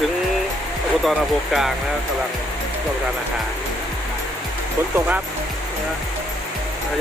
ตอนอโภกลางนะครับกำลังรับประทานอาหารฝนตกครับนะฮะ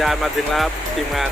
ยานมาถึงแล้วครับทีมงาน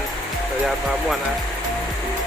ทยานพาม่วนนะ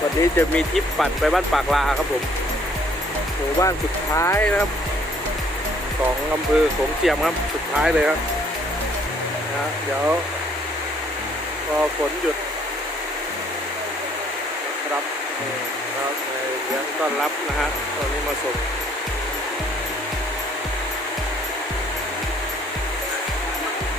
วันนี้จะมีทริปปั่นไปบ้านปากลาครับผมหมู่บ้านสุดท้ายนะครับของอำเภอโขงเจียมครับสุดท้ายเลยครับนะฮะเดี๋ยวพอฝนหยุดครับครับในเลี้ยงต้อนรับนะฮะตอนนี้มาส่ง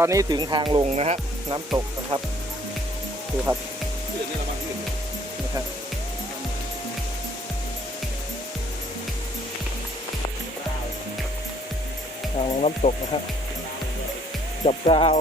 ตอนนี้ถึงทางลงนะฮะน้ำตกนะครับดูครับนะครับทางลงน้ำตกนะฮะจับกาว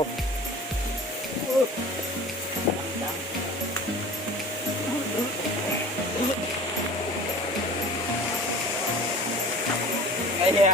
ไอเฮีย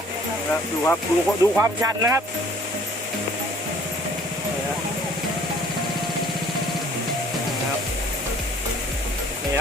ดูครับดูดูความชันนะครับ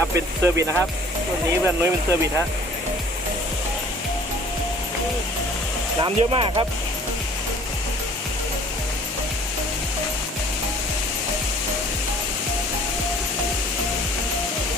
ครับ เป็นเซอร์วิสนะครับวันนี้เป็นนุ้ยเป็นเซอร์วิสฮะน้ำเยอะมากครับ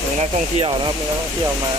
มีนักท่องเที่ยวนะครับมีนักท่องเที่ยวมา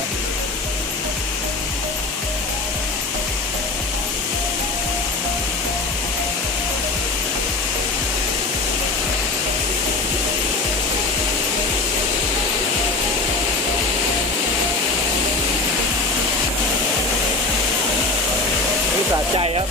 สะใจครับ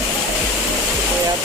นี่ครับ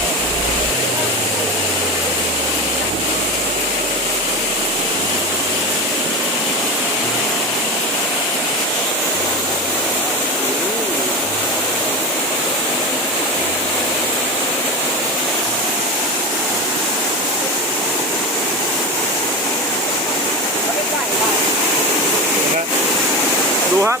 ดูครับ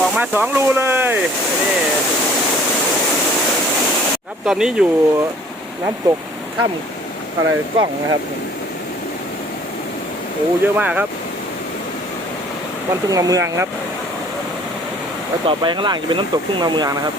ออกมาสองรูเลยนี่ครับตอนนี้อยู่น้ำตกถ้ำอะไรกล้องนะครับโอ้เยอะมากครับมันทุ่งนาเมืองครับแล้วต่อไปข้างล่างจะเป็นน้ำตกทุ่งนาเมืองนะครับ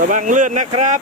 ระวังเลื่อนนะครับ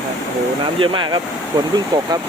ครับ โอ้โหน้ำเยอะมากครับฝนเพิ่งตกครับ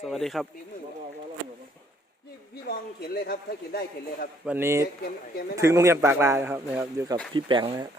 สวัสดีครับนี่พี่ลองเขียนเลยครับ ถ้าเขียนได้เขียนเลยครับ วันนี้เกมเกมไม่ถึงโรงเรียนปากลาครับนะครับอยู่กับพี่แปงนะฮะ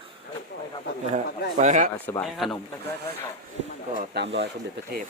นะฮะไปฮะสบายขนม ก็ตามรอยสมเด็จพระเทพ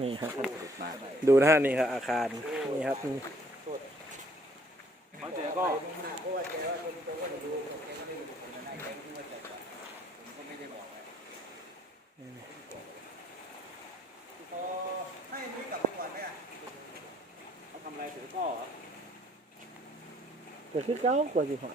นี่ฮะมาดูนะฮะนี่ครับอาคารนี่ครับ นี่ให้ไม่กลับไปก่อนไหมอะจะขึ้นเก้ากว่าสิหอ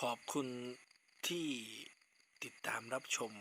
ขอบคุณที่ติดตามรับชม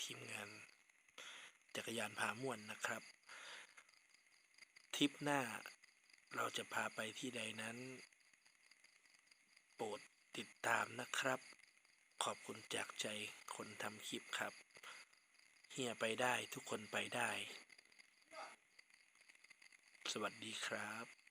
ทีมงาน จักรยานพาม่วนนะครับ ทริปหน้าเราจะพาไปที่ใดนั้น โปรดติดตามนะครับ ขอบคุณจากใจคนทำคลิปครับ เฮียไปได้ทุกคนไปได้ สวัสดีครับ